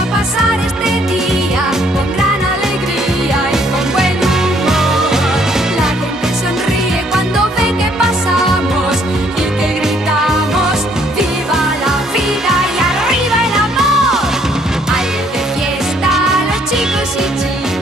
A pasar este día con gran alegría y con buen humor. La gente sonríe cuando ve que pasamos y que gritamos. Viva la vida y arriba el amor. ¡Ay, qué fiesta, los Chicos City!